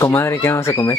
Comadre, ¿qué vamos a comer?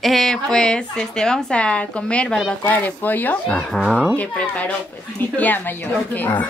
Eh, pues este vamos a comer barbacoa de pollo Ajá. que preparó pues mi tía mayor que Ajá.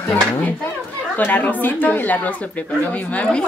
con arrocito el arroz lo preparó mi mami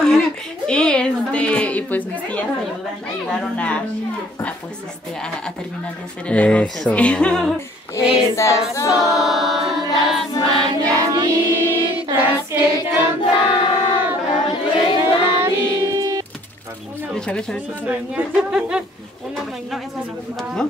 y este y pues mis tías ayudan ayudaron a, a, pues este a, a terminar de hacer el arroz Eso. Estas son David. Échale, échale, échale. Una mañana. No, eso no. ¿No?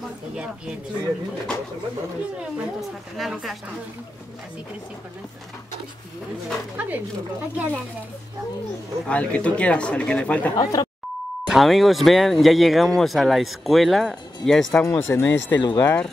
Así crecí con eso. Al que tú quieras, al que le falta. Amigos, vean, ya llegamos a la escuela, ya estamos en este lugar.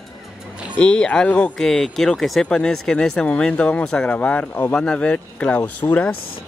Y algo que quiero que sepan es que en este momento vamos a grabar o van a ver clausuras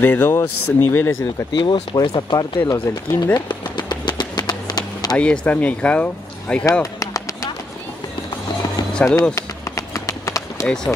de dos niveles educativos. Por esta parte, los del kinder. Ahí está mi ahijado. Ahijado. Saludos. Eso.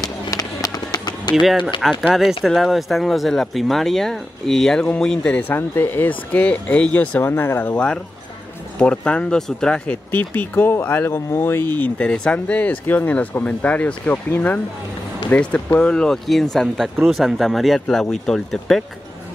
Y vean, acá de este lado están los de la primaria y algo muy interesante es que ellos se van a graduar portando su traje típico, algo muy interesante. Escriban en los comentarios qué opinan de este pueblo aquí en Santa Cruz, Santa María Tlahuitoltepec.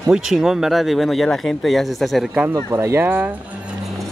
Muy chingón, ¿verdad? Y bueno, ya la gente ya se está acercando por allá.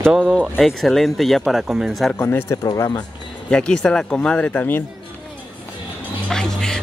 Todo excelente ya para comenzar con este programa. Y aquí está la comadre también.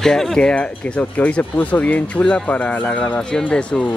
Que, que- que so- que hoy se puso bien chula para la graduación de su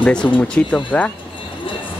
de su muchito, ¿verdad?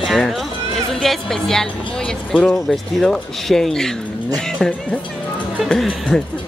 Claro, es un día especial, muy especial. Puro vestido Shane.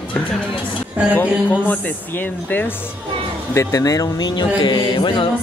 ¿Cómo, te sientes de tener un niño que, bueno,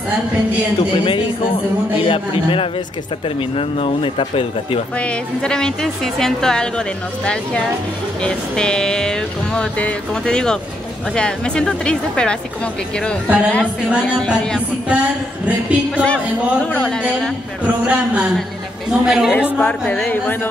tu primer hijo y la llamada. primera vez que está terminando una etapa educativa? Pues sinceramente sí siento algo de nostalgia, este, como te, como te digo, o sea, me siento triste, pero así como que quiero Para los que van a participar, repito, Pues es en orden del verdad, pero programa. Número Es uno, parte de, y bueno,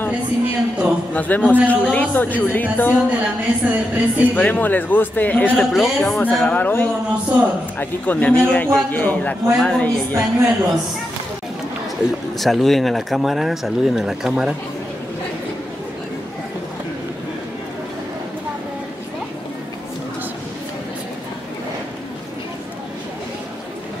nos vemos Número chulito, dos, chulito. presentación de la mesa del presidio. Esperemos les guste Número este blog que vamos a grabar hoy. Aquí con mi amiga cuatro, Yeye, la comadre Yeye. pañuelos. Eh, Saluden a la cámara, saluden a la cámara.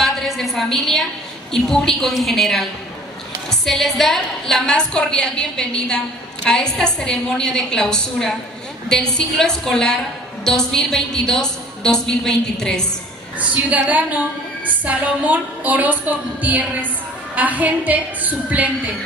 Padres de familia y público en general. Se les da la más cordial bienvenida a esta ceremonia de clausura del ciclo escolar 2022-2023. Ciudadano Salomón Orozco Gutiérrez, agente suplente.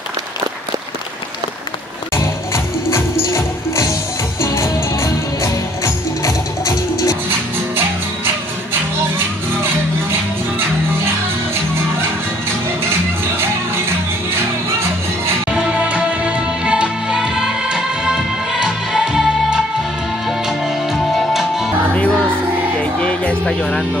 Está llorando.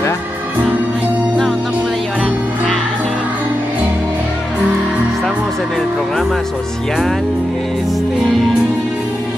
¿Verdad? No, no pude llorar. Estamos en el programa social. Este,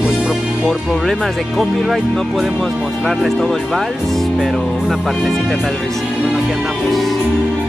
pues por, por problemas de copyright no podemos mostrarles todo el vals, pero una partecita tal vez sí. Bueno, aquí andamos.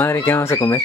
Comadre, ¿qué vamos a comer?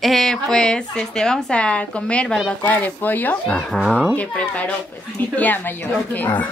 Eh, pues este vamos a comer barbacoa de pollo Ajá. que preparó pues mi tía mayor que Ajá.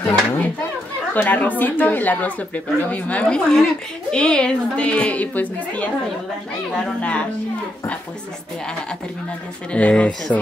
con arrocito, el arroz lo preparó mi mami. Y este, y pues mis tías ayudan, ayudaron a, a, pues este, a, a terminar de hacer el arroz. Eso,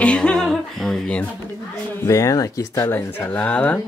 muy bien. Vean, aquí está la ensalada.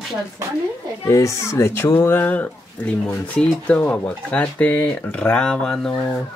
Es lechuga, limoncito, aguacate, rábano,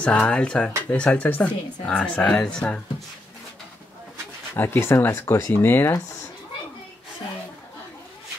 salsa. ¿Es salsa esta? Sí, salsa. Ah, salsa. Aquí están las cocineras. Sí.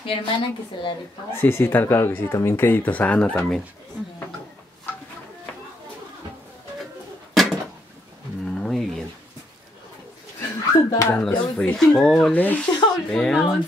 Mi hermana que se la rifó. Sí, sí, tal claro que sí. También créditos a Ana también. Muy bien. Aquí están los frijoles. Vean.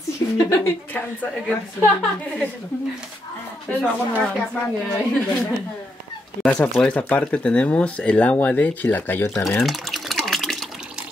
Pasa por esta parte tenemos el agua de chilacayota, vean.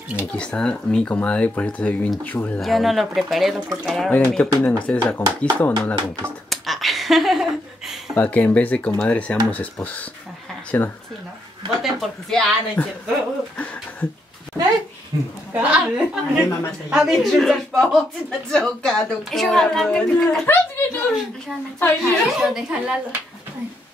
Y aquí está mi comadre, por cierto se ve bien chula. Yo no lo preparé, lo prepararon. Oigan, mi- ¿qué opinan ustedes? ¿La conquisto o no la conquisto? Ah. Para que en vez de comadre seamos esposos. Ajá. ¿Sí o no? Sí, ¿no? Voten porque sí. Ah, no es cierto. A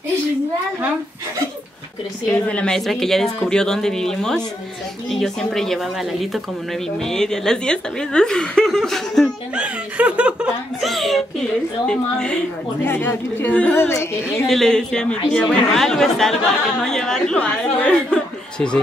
doktora. Que dice la maestra que ya descubrió dónde vivimos y yo siempre llevaba a Lalito como nueve y media, a las diez a veces. Y le decía a mi tía, bueno, algo es algo, que no llevarlo algo. Sí, sí.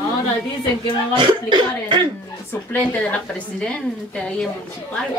Ahora dicen que me va a explicar el suplente de la presidente ahí en municipal.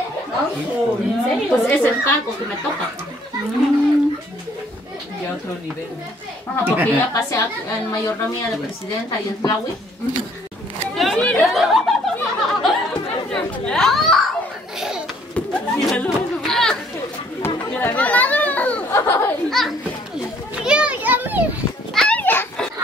¿En serio? Pues es el cargo que me toca. Y a otro nivel. Ajá, porque ya pasé a, en mayordomía de presidenta y en Tlawi.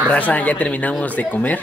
Raza, ya terminamos de comer.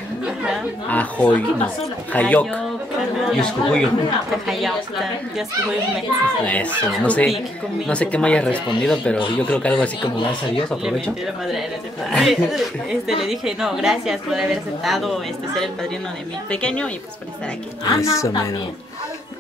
Ajoy, no, hayok. Yuskuhuyo. Eso, no sé, no sé qué me hayas respondido, pero yo creo que algo así como gracias a Dios, aprovecho. Este, le dije, no, gracias por haber aceptado este, ser el padrino de mi pequeño y pues por estar aquí. Eso, mero.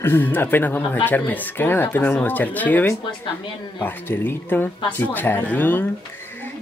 Apenas vamos a echar mezcal, apenas vamos a echar chive, Después también. pastelito, chicharrín.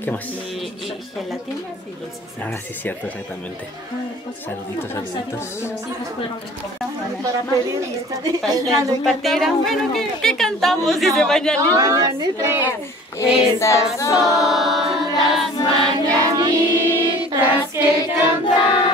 ¿Qué más? Y, y gelatinas y dulces. Ah, sí, cierto, exactamente. Saluditos, saluditos. Para bueno, ¿qué, qué cantamos? Dice mañanita. Estas son las mañanitas que cantaba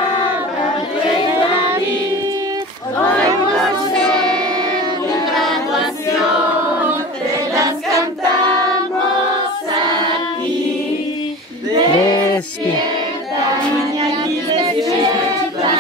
Despierta. Mañanita despierta,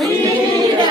mira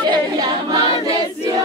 que ya amaneció.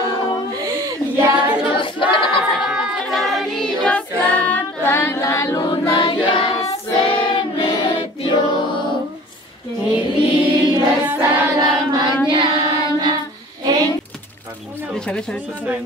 Ya los pajarillos cantan, la luna ya se metió. Qué linda está la mañana en Échale, échale, échale.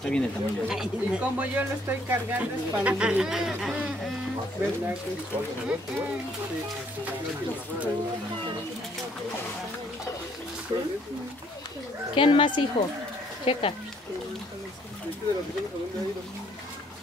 Está bien el tamaño. Y como yo lo estoy cargando es para mí. ¿Verdad que sí? ¿Quién más hijo? Checa.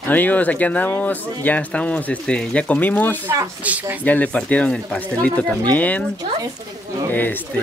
Amigos, aquí andamos, ya estamos, este, ya comimos, ya le partieron el pastelito también, este,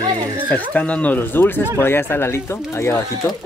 están dando los dulces, por allá está Lalito, allá abajito,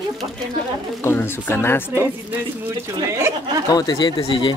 con su canasto. ¿Cómo te sientes, DJ?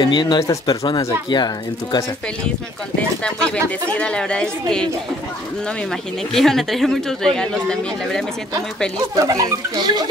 Teniendo a estas personas aquí a- en tu casa. Muy feliz, muy contenta, muy bendecida. La verdad es que no me imaginé que iban a traer muchos regalos también. La verdad me siento muy feliz porque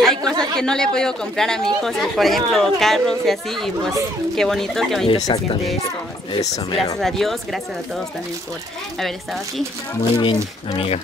hay cosas que no le he podido comprar a mi hijo, por ejemplo, carros y así. Y pues qué bonito, qué bonito se siente esto. Así que, Eso, pues, gracias a Dios, gracias a todos también por haber estado aquí. Muy bien, amiga.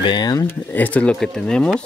Vean, esto es lo que tenemos.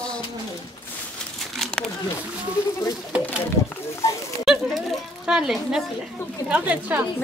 Dale, dale, chao.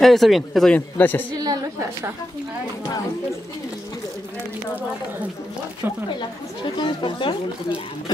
Eh, está bien, está bien, gracias.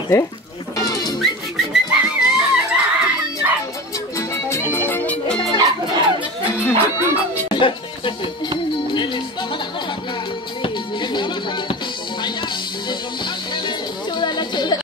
¿Eh?